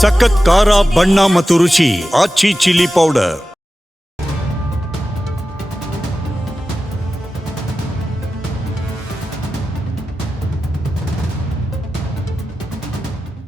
ಸಖತ್ ಖಾರ, ಬಣ್ಣ ಮತ್ತು ರುಚಿ ಆಚಿ ಚಿಲ್ಲಿ ಪೌಡರ್.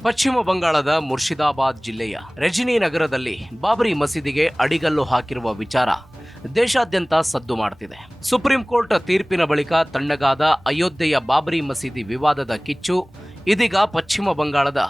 ಪಶ್ಚಿಮ ಬಂಗಾಳದ ಮುರ್ಷಿದಾಬಾದ್ ಜಿಲ್ಲೆಯ ರಜನಿ ನಗರದಲ್ಲಿ ಬಾಬರಿ ಮಸೀದಿಗೆ ಅಡಿಗಲ್ಲು ಹಾಕಿರುವ ವಿಚಾರ ದೇಶಾದ್ಯಂತ ಸದ್ದು ಮಾಡ್ತಿದೆ. ಸುಪ್ರೀಂ ಕೋರ್ಟ್ ತೀರ್ಪಿನ ಬಳಿಕ ತಣ್ಣಗಾದ ಅಯೋಧ್ಯೆಯ ಬಾಬರಿ ಮಸೀದಿ ವಿವಾದದ ಕಿಚ್ಚು, ಇದೀಗ ಪಶ್ಚಿಮ ಬಂಗಾಳದ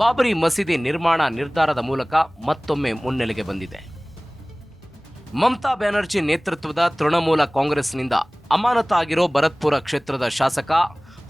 ಬಾಬರಿ ಮಸೀದಿ ನಿರ್ಮಾಣ ನಿರ್ಧಾರದ ಮೂಲಕ ಮತ್ತೊಮ್ಮೆ ಮುನ್ನೆಲೆಗೆ ಬಂದಿದೆ. ಮಮತಾ ಬ್ಯಾನರ್ಜಿ ನೇತೃತ್ವದ ತೃಣಮೂಲ ಕಾಂಗ್ರೆಸ್ನಿಂದ ಅಮಾನತಾಗಿರೋ ಭರತ್ಪುರ ಕ್ಷೇತ್ರದ ಶಾಸಕ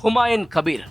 ಹುಮಾಯನ್ ಕಬೀರ್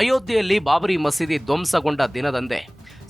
ಅಯೋಧ್ಯೆಯಲ್ಲಿ ಬಾಬರಿ ಮಸೀದಿ ಧ್ವಂಸಗೊಂಡ ದಿನದಂದೇ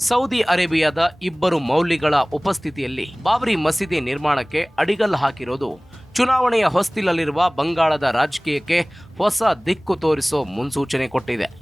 ಸೌದಿ ಅರೇಬಿಯಾದ ಇಬ್ಬರು ಮೌಲ್ಯಗಳ ಉಪಸ್ಥಿತಿಯಲ್ಲಿ ಬಾಬರಿ ಮಸೀದಿ ನಿರ್ಮಾಣಕ್ಕೆ ಅಡಿಗಲ್ಲು ಹಾಕಿರೋದು ಚುನಾವಣೆಯ ಹೊಸ್ತಿಲಲ್ಲಿರುವ ಬಂಗಾಳದ ರಾಜಕೀಯಕ್ಕೆ ಹೊಸ ದಿಕ್ಕು ತೋರಿಸೋ ಮುನ್ಸೂಚನೆ ಕೊಟ್ಟಿದೆ.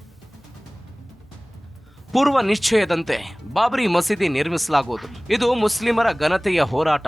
ಪೂರ್ವ ನಿಶ್ಚಯದಂತೆ ಬಾಬರಿ ಮಸೀದಿ ನಿರ್ಮಿಸಲಾಗುವುದು. ಇದು ಮುಸ್ಲಿಮರ ಘನತೆಯ ಹೋರಾಟ.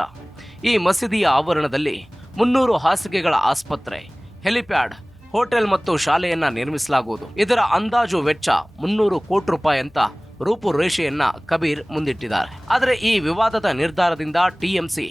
ಈ ಮಸೀದಿಯ ಆವರಣದಲ್ಲಿ ಮುನ್ನೂರು ಹಾಸಿಗೆಗಳ ಆಸ್ಪತ್ರೆ, ಹೆಲಿಪ್ಯಾಡ್, ಹೋಟೆಲ್ ಮತ್ತು ಶಾಲೆಯನ್ನ ನಿರ್ಮಿಸಲಾಗುವುದು. ಇದರ ಅಂದಾಜು ವೆಚ್ಚ ಮುನ್ನೂರು ಕೋಟಿ ರೂಪಾಯಿ ಅಂತ ರೂಪುರೇಷೆಯನ್ನ ಕಬೀರ್ ಮುಂದಿಟ್ಟಿದ್ದಾರೆ. ಆದರೆ ಈ ವಿವಾದದ ನಿರ್ಧಾರದಿಂದ ಟಿಎಂಸಿ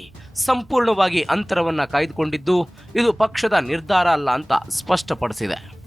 ಸಂಪೂರ್ಣವಾಗಿ ಅಂತರವನ್ನ ಕಾಯ್ದುಕೊಂಡಿದ್ದು, ಇದು ಪಕ್ಷದ ನಿರ್ಧಾರ ಅಲ್ಲ ಅಂತ ಸ್ಪಷ್ಟಪಡಿಸಿದೆ.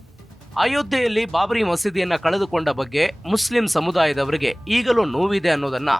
ಅಯೋಧ್ಯೆಯಲ್ಲಿ ಬಾಬರಿ ಮಸೀದಿಯನ್ನ ಕಳೆದುಕೊಂಡ ಬಗ್ಗೆ ಮುಸ್ಲಿಂ ಸಮುದಾಯದವರಿಗೆ ಈಗಲೂ ನೋವಿದೆ ಅನ್ನೋದನ್ನ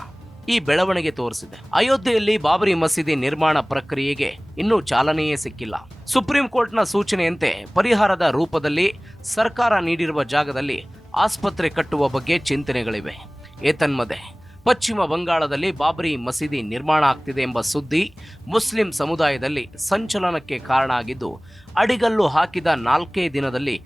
ಈ ಬೆಳವಣಿಗೆ ತೋರಿಸಿದೆ. ಅಯೋಧ್ಯೆಯಲ್ಲಿ ಬಾಬರಿ ಮಸೀದಿ ನಿರ್ಮಾಣ ಪ್ರಕ್ರಿಯೆಗೆ ಇನ್ನೂ ಚಾಲನೆಯೇ ಸಿಕ್ಕಿಲ್ಲ. ಸುಪ್ರೀಂ ಕೋರ್ಟ್ನ ಸೂಚನೆಯಂತೆ ಪರಿಹಾರದ ರೂಪದಲ್ಲಿ ಸರ್ಕಾರ ನೀಡಿರುವ ಜಾಗದಲ್ಲಿ ಆಸ್ಪತ್ರೆ ಕಟ್ಟುವ ಬಗ್ಗೆ ಚಿಂತನೆಗಳಿವೆ. ಏತನ್ಮದೆ ಪಶ್ಚಿಮ ಬಂಗಾಳದಲ್ಲಿ ಬಾಬರಿ ಮಸೀದಿ ನಿರ್ಮಾಣ ಆಗ್ತಿದೆ ಎಂಬ ಸುದ್ದಿ ಮುಸ್ಲಿಂ ಸಮುದಾಯದಲ್ಲಿ ಸಂಚಲನಕ್ಕೆ ಕಾರಣ ಆಗಿದ್ದು, ಅಡಿಗಲ್ಲು ಹಾಕಿದ ನಾಲ್ಕೇ ದಿನದಲ್ಲಿ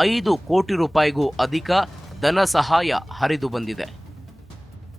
ಐದು ಕೋಟಿ ರೂಪಾಯಿಗೂ ಅಧಿಕ ಧನ ಸಹಾಯ ಹರಿದು ಬಂದಿದೆ.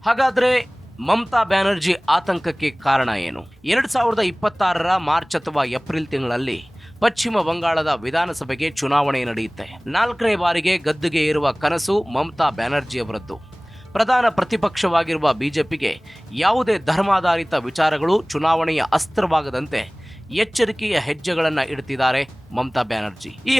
ಹಾಗಾದರೆ ಮಮತಾ ಬ್ಯಾನರ್ಜಿ ಆತಂಕಕ್ಕೆ ಕಾರಣ ಏನು? ಎರಡು ಸಾವಿರದ ಇಪ್ಪತ್ತಾರರ ಮಾರ್ಚ್ ಅಥವಾ ಏಪ್ರಿಲ್ ತಿಂಗಳಲ್ಲಿ ಪಶ್ಚಿಮ ಬಂಗಾಳದ ವಿಧಾನಸಭೆಗೆ ಚುನಾವಣೆ ನಡೆಯುತ್ತೆ. ನಾಲ್ಕನೇ ಬಾರಿಗೆ ಗದ್ದುಗೆ ಇರುವ ಕನಸು ಮಮತಾ ಬ್ಯಾನರ್ಜಿ ಅವರದ್ದು ಪ್ರಧಾನ ಪ್ರತಿಪಕ್ಷವಾಗಿರುವ ಬಿಜೆಪಿಗೆ ಯಾವುದೇ ಧರ್ಮಾಧಾರಿತ ವಿಚಾರಗಳು ಚುನಾವಣೆಯ ಅಸ್ತ್ರವಾಗದಂತೆ ಎಚ್ಚರಿಕೆಯ ಹೆಜ್ಜೆಗಳನ್ನು ಇಡ್ತಿದ್ದಾರೆ ಮಮತಾ ಬ್ಯಾನರ್ಜಿ. ಈ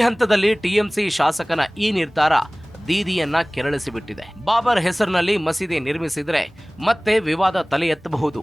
ಹಂತದಲ್ಲಿ ಟಿಎಂಸಿ ಶಾಸಕನ ಈ ನಿರ್ಧಾರ ದೀದಿಯನ್ನ ಕೆರಳಿಸಿಬಿಟ್ಟಿದೆ. ಬಾಬರ್ ಹೆಸರಿನಲ್ಲಿ ಮಸೀದಿ ನಿರ್ಮಿಸಿದರೆ ಮತ್ತೆ ವಿವಾದ ತಲೆ ಎತ್ತಬಹುದು.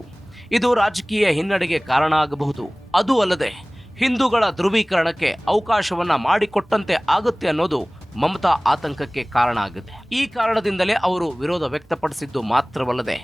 ಇದು ರಾಜಕೀಯ ಹಿನ್ನಡೆಗೆ ಕಾರಣ ಆಗಬಹುದು. ಅದು ಅಲ್ಲದೆ ಹಿಂದೂಗಳ ಧ್ರುವೀಕರಣಕ್ಕೆ ಅವಕಾಶವನ್ನ ಮಾಡಿಕೊಟ್ಟಂತೆ ಆಗುತ್ತೆ ಅನ್ನೋದು ಮಮತಾ ಆತಂಕಕ್ಕೆ ಕಾರಣ ಆಗಿದೆ ಈ ಕಾರಣದಿಂದಲೇ ಅವರು ವಿರೋಧ ವ್ಯಕ್ತಪಡಿಸಿದ್ದು ಮಾತ್ರವಲ್ಲದೆ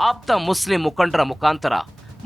ಆಪ್ತ ಮುಸ್ಲಿಂ ಮುಖಂಡರ ಮುಖಾಂತರ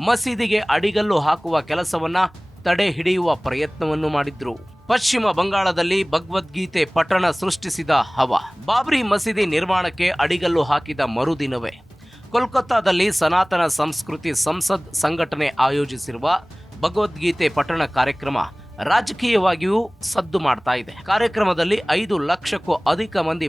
ಮಸೀದಿಗೆ ಅಡಿಗಲ್ಲು ಹಾಕುವ ಕೆಲಸವನ್ನ ತಡೆ ಹಿಡಿಯುವ ಪ್ರಯತ್ನವನ್ನು ಮಾಡಿದ್ರು. ಪಶ್ಚಿಮ ಬಂಗಾಳದಲ್ಲಿ ಭಗವದ್ಗೀತೆ ಪಠಣ ಸೃಷ್ಟಿಸಿದ ಹವ. ಬಾಬ್ರಿ ಮಸೀದಿ ನಿರ್ಮಾಣಕ್ಕೆ ಅಡಿಗಲ್ಲು ಹಾಕಿದ ಮರುದಿನವೇ. ಕೋಲ್ಕತ್ತಾದಲ್ಲಿ ಸನಾತನ ಸಂಸ್ಕೃತಿ ಸಂಸದ್ ಸಂಘಟನೆ ಆಯೋಜಿಸಿರುವ ಭಗವದ್ಗೀತೆ ಪಠಣ ಕಾರ್ಯಕ್ರಮ ರಾಜಕೀಯವಾಗಿಯೂ ಸದ್ದು ಮಾಡ್ತಾ ಇದೆ. ಕಾರ್ಯಕ್ರಮದಲ್ಲಿ ಐದು ಲಕ್ಷಕ್ಕೂ ಅಧಿಕ ಮಂದಿ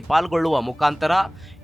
ಪಾಲ್ಗೊಳ್ಳುವ ಮುಖಾಂತರ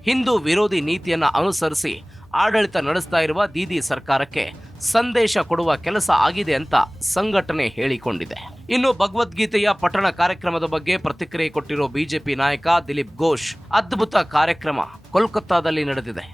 ಹಿಂದೂ ವಿರೋಧಿ ನೀತಿಯನ್ನ ಅನುಸರಿಸಿ ಆಡಳಿತ ನಡೆಸ್ತಾ ಇರುವ ದೀದಿ ಸರ್ಕಾರಕ್ಕೆ ಸಂದೇಶ ಕೊಡುವ ಕೆಲಸ ಆಗಿದೆ ಅಂತ ಸಂಘಟನೆ ಹೇಳಿಕೊಂಡಿದೆ. ಇನ್ನು ಭಗವದ್ಗೀತೆಯ ಪಠಣ ಕಾರ್ಯಕ್ರಮದ ಬಗ್ಗೆ ಪ್ರತಿಕ್ರಿಯೆ ಕೊಟ್ಟಿರೋ ಬಿಜೆಪಿ ನಾಯಕ ದಿಲೀಪ್ ಘೋಷ್, ಅದ್ಭುತ ಕಾರ್ಯಕ್ರಮ ಕೋಲ್ಕತ್ತಾದಲ್ಲಿ ನಡೆದಿದೆ.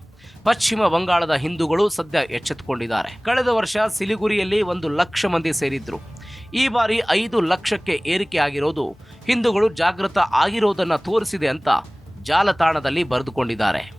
ಪಶ್ಚಿಮ ಬಂಗಾಳದ ಹಿಂದೂಗಳು ಸದ್ಯ ಎಚ್ಚೆತ್ತುಕೊಂಡಿದ್ದಾರೆ ಕಳೆದ ವರ್ಷ ಸಿಲಿಗುರಿಯಲ್ಲಿ ಒಂದು ಲಕ್ಷ ಮಂದಿ ಸೇರಿದ್ರು. ಈ ಬಾರಿ ಐದು ಲಕ್ಷಕ್ಕೆ ಏರಿಕೆ ಆಗಿರೋದು ಹಿಂದೂಗಳು ಜಾಗೃತ ಆಗಿರೋದನ್ನು ತೋರಿಸಿದೆ ಅಂತ ಜಾಲತಾಣದಲ್ಲಿ ಬರೆದುಕೊಂಡಿದ್ದಾರೆ.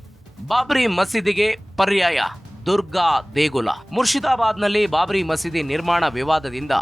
ಬಾಬ್ರಿ ಮಸೀದಿಗೆ ಪರ್ಯಾಯ. ದುರ್ಗಾ ದೇಗುಲ. ಮುರ್ಷಿದಾಬಾದ್ನಲ್ಲಿ ಬಾಬ್ರಿ ಮಸೀದಿ ನಿರ್ಮಾಣ ವಿವಾದದಿಂದ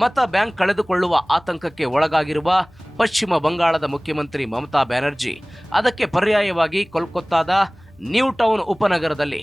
ಮತ ಬ್ಯಾಂಕ್ ಕಳೆದುಕೊಳ್ಳುವ ಆತಂಕಕ್ಕೆ ಒಳಗಾಗಿರುವ ಪಶ್ಚಿಮ ಬಂಗಾಳದ ಮುಖ್ಯಮಂತ್ರಿ ಮಮತಾ ಬ್ಯಾನರ್ಜಿ, ಅದಕ್ಕೆ ಪರ್ಯಾಯವಾಗಿ ಕೋಲ್ಕತ್ತಾದ ನ್ಯೂ ಟೌನ್ ಉಪನಗರದಲ್ಲಿ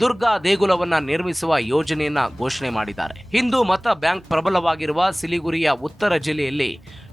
ದುರ್ಗಾ ದೇಗುಲವನ್ನ ನಿರ್ಮಿಸುವ ಯೋಜನೆಯನ್ನ ಘೋಷಣೆ ಮಾಡಿದ್ದಾರೆ. ಹಿಂದೂ ಮತ ಬ್ಯಾಂಕ್ ಪ್ರಬಲವಾಗಿರುವ ಸಿಲಿಗುರಿಯ ಉತ್ತರ ಜಿಲ್ಲೆಯಲ್ಲಿ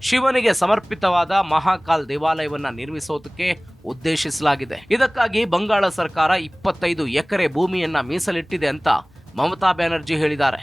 ಶಿವನಿಗೆ ಸಮರ್ಪಿತವಾದ ಮಹಾಕಾಲ್ ದೇವಾಲಯವನ್ನ ನಿರ್ಮಿಸೋದಕ್ಕೆ ಉದ್ದೇಶಿಸಲಾಗಿದೆ. ಇದಕ್ಕಾಗಿ ಬಂಗಾಳ ಸರ್ಕಾರ ಇಪ್ಪತ್ತೈದು ಎಕರೆ ಭೂಮಿಯನ್ನ ಮೀಸಲಿಟ್ಟಿದೆ ಅಂತ ಮಮತಾ ಬ್ಯಾನರ್ಜಿ ಹೇಳಿದ್ದಾರೆ.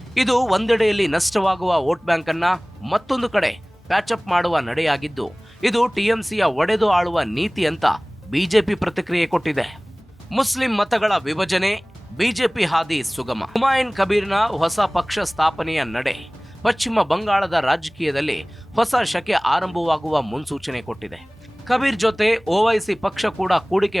ಇದು ಒಂದೆಡೆಯಲ್ಲಿ ನಷ್ಟವಾಗುವ ವೋಟ್ ಬ್ಯಾಂಕ್ ಅನ್ನ ಮತ್ತೊಂದು ಕಡೆ ಪ್ಯಾಚಪ್ ಮಾಡುವ ನಡೆಯಾಗಿದ್ದು, ಇದು ಟಿಎಂಸಿಯ ಒಡೆದು ಆಳುವ ನೀತಿ ಅಂತ ಬಿಜೆಪಿ ಪ್ರತಿಕ್ರಿಯೆ ಕೊಟ್ಟಿದೆ. ಮುಸ್ಲಿಂ ಮತಗಳ ವಿಭಜನೆ, ಬಿಜೆಪಿ ಹಾದಿ ಸುಗಮ. ಹುಮಾಯನ್ ಕಬೀರ್ನ ಹೊಸ ಪಕ್ಷ ಸ್ಥಾಪನೆಯ ನಡೆ. ಪಶ್ಚಿಮ ಬಂಗಾಳದ ರಾಜಕೀಯದಲ್ಲಿ ಹೊಸ ಶಕೆ ಆರಂಭವಾಗುವ ಮುನ್ಸೂಚನೆ ಕೊಟ್ಟಿದೆ. ಕಬೀರ್ ಜೊತೆ ಓವೈಸಿ ಪಕ್ಷ ಕೂಡ ಕೂಡಿಕೆ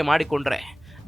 ಮಾಡಿಕೊಂಡ್ರೆ,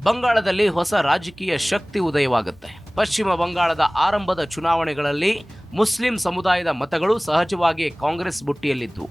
ಬಂಗಾಳದಲ್ಲಿ ಹೊಸ ರಾಜಕೀಯ ಶಕ್ತಿ ಉದಯವಾಗುತ್ತೆ. ಪಶ್ಚಿಮ ಬಂಗಾಳದ ಆರಂಭದ ಚುನಾವಣೆಗಳಲ್ಲಿ ಮುಸ್ಲಿಂ ಸಮುದಾಯದ ಮತಗಳು ಸಹಜವಾಗಿ ಕಾಂಗ್ರೆಸ್ ಬುಟ್ಟಿಯಲ್ಲಿದ್ದವು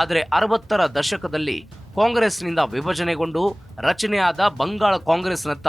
ಆದರೆ ಅರವತ್ತರ ದಶಕದಲ್ಲಿ ಕಾಂಗ್ರೆಸ್ನಿಂದ ವಿಭಜನೆಗೊಂಡು ರಚನೆಯಾದ ಬಂಗಾಳ ಕಾಂಗ್ರೆಸ್ನತ್ತ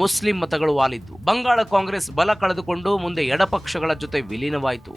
ಮುಸ್ಲಿಂ ಮತಗಳು ವಾಲಿದ್ದು. ಬಂಗಾಳ ಕಾಂಗ್ರೆಸ್ ಬಲ ಕಳೆದುಕೊಂಡು ಮುಂದೆ ಎಡಪಕ್ಷಗಳ ಜೊತೆ ವಿಲೀನವಾಯಿತು.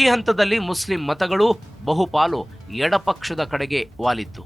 ಈ ಹಂತದಲ್ಲಿ ಮುಸ್ಲಿಂ ಮತಗಳು ಬಹುಪಾಲು ಎಡಪಕ್ಷದ ಕಡೆಗೆ ವಾಲಿದ್ದು.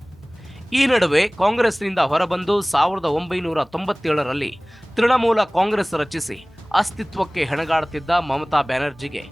ಈ ನಡುವೆ ಕಾಂಗ್ರೆಸ್ನಿಂದ ಹೊರಬಂದು ಸಾವಿರದ ಒಂಬೈನೂರ ತೊಂಬತ್ತೇಳರಲ್ಲಿ ತೃಣಮೂಲ ಕಾಂಗ್ರೆಸ್ ರಚಿಸಿ ಅಸ್ತಿತ್ವಕ್ಕೆ ಹೆಣಗಾಡುತ್ತಿದ್ದ ಮಮತಾ ಬ್ಯಾನರ್ಜಿಗೆ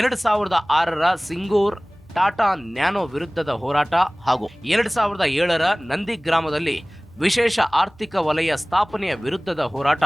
ಎರಡು ಸಾವಿರದ ಆರರ ಸಿಂಗೂರ್ ಟಾಟಾ ನ್ಯಾನೋ ವಿರುದ್ಧದ ಹೋರಾಟ ಹಾಗೂ ಎರಡು ಸಾವಿರದ ಏಳರ ನಂದಿಗ್ರಾಮದಲ್ಲಿ ವಿಶೇಷ ಆರ್ಥಿಕ ವಲಯ ಸ್ಥಾಪನೆಯ ವಿರುದ್ಧದ ಹೋರಾಟ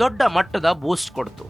ದೊಡ್ಡ ಮಟ್ಟದ ಬೂಸ್ಟ್ ಕೊಡ್ತು.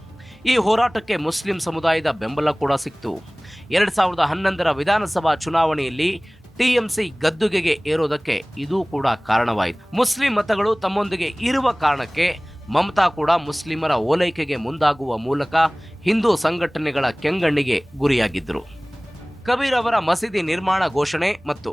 ಈ ಹೋರಾಟಕ್ಕೆ ಮುಸ್ಲಿಂ ಸಮುದಾಯದ ಬೆಂಬಲ ಕೂಡ ಸಿಕ್ತು. ಎರಡು ಸಾವಿರದ ಹನ್ನೊಂದರ ವಿಧಾನಸಭಾ ಚುನಾವಣೆಯಲ್ಲಿ ಟಿಎಂಸಿ ಗದ್ದುಗೆಗೆ ಏರೋದಕ್ಕೆ ಇದು ಕೂಡ ಕಾರಣವಾಯಿತು. ಮುಸ್ಲಿಂ ಮತಗಳು ತಮ್ಮೊಂದಿಗೆ ಇರುವ ಕಾರಣಕ್ಕೆ ಮಮತಾ ಕೂಡ ಮುಸ್ಲಿಮರ ಓಲೈಕೆಗೆ ಮುಂದಾಗುವ ಮೂಲಕ ಹಿಂದೂ ಸಂಘಟನೆಗಳ ಕೆಂಗಣ್ಣಿಗೆ ಗುರಿಯಾಗಿದ್ದರು. ಕಬೀರ್ ಅವರ ಮಸೀದಿ ನಿರ್ಮಾಣ ಘೋಷಣೆ ಮತ್ತು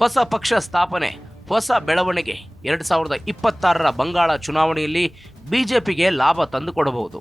ಹೊಸ ಪಕ್ಷ ಸ್ಥಾಪನೆ, ಹೊಸ ಬೆಳವಣಿಗೆ ಎರಡು ಸಾವಿರದ ಇಪ್ಪತ್ತಾರರ ಬಂಗಾಳ ಚುನಾವಣೆಯಲ್ಲಿ ಬಿಜೆಪಿಗೆ ಲಾಭ ತಂದುಕೊಡಬಹುದು.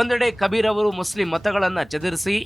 ಒಂದೆಡೆ ಕಬೀರ್ ಅವರು ಮುಸ್ಲಿಂ ಮತಗಳನ್ನು ಚದುರಿಸಿ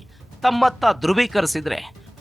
ತಮ್ಮತ್ತ ಧ್ರುವೀಕರಿಸಿದರೆ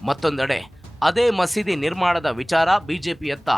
ಮತ್ತೊಂದೆಡೆ ಅದೇ ಮಸೀದಿ ನಿರ್ಮಾಣದ ವಿಚಾರ ಬಿಜೆಪಿಯತ್ತ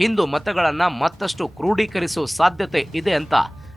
ಹಿಂದೂ ಮತಗಳನ್ನು ಮತ್ತಷ್ಟು ಕ್ರೋಢೀಕರಿಸುವ ಸಾಧ್ಯತೆ ಇದೆ ಅಂತ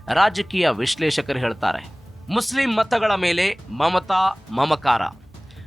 ರಾಜಕೀಯ ವಿಶ್ಲೇಷಕರು ಹೇಳ್ತಾರೆ, ಮುಸ್ಲಿಂ ಮತಗಳ ಮೇಲೆ ಮಮತಾ, ಮಮಕಾರ.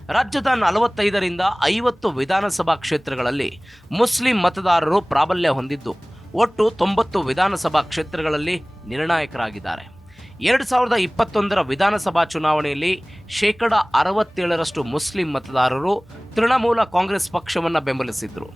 ರಾಜ್ಯದ ನಲವತ್ತೈದರಿಂದ ಐವತ್ತು ವಿಧಾನಸಭಾ ಕ್ಷೇತ್ರಗಳಲ್ಲಿ ಮುಸ್ಲಿಂ ಮತದಾರರು ಪ್ರಾಬಲ್ಯ ಹೊಂದಿದ್ದು, ಒಟ್ಟು ತೊಂಬತ್ತು ವಿಧಾನಸಭಾ ಕ್ಷೇತ್ರಗಳಲ್ಲಿ ನಿರ್ಣಾಯಕರಾಗಿದ್ದಾರೆ. ಎರಡು ಸಾವಿರದ ಇಪ್ಪತ್ತೊಂದರ ವಿಧಾನಸಭಾ ಚುನಾವಣೆಯಲ್ಲಿ ಶೇಕಡ ಅರವತ್ತೇಳರಷ್ಟು ಮುಸ್ಲಿಂ ಮತದಾರರು ತೃಣಮೂಲ ಕಾಂಗ್ರೆಸ್ ಪಕ್ಷವನ್ನು ಬೆಂಬಲಿಸಿದ್ರು.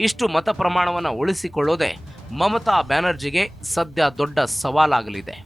ಇಷ್ಟು ಮತ ಪ್ರಮಾಣವನ್ನು ಉಳಿಸಿಕೊಳ್ಳೋದೇ ಮಮತಾ ಬ್ಯಾನರ್ಜಿಗೆ ಸದ್ಯ ದೊಡ್ಡ ಸವಾಲಾಗಲಿದೆ.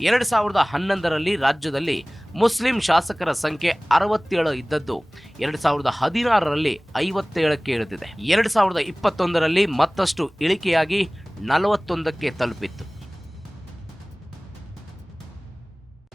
ಎರಡು ಸಾವಿರದ ಹನ್ನೊಂದರಲ್ಲಿ ರಾಜ್ಯದಲ್ಲಿ ಮುಸ್ಲಿಂ ಶಾಸಕರ ಸಂಖ್ಯೆ ಅರವತ್ತೇಳು ಇದ್ದದ್ದು ಎರಡು ಸಾವಿರದ ಹದಿನಾರರಲ್ಲಿ ಐವತ್ತೇಳಕ್ಕೆ ಇಳಿದಿದೆ. ಎರಡು ಸಾವಿರದ ಇಪ್ಪತ್ತೊಂದರಲ್ಲಿ ಮತ್ತಷ್ಟು ಇಳಿಕೆಯಾಗಿ ನಲವತ್ತೊಂದಕ್ಕೆ ತಲುಪಿತ್ತು.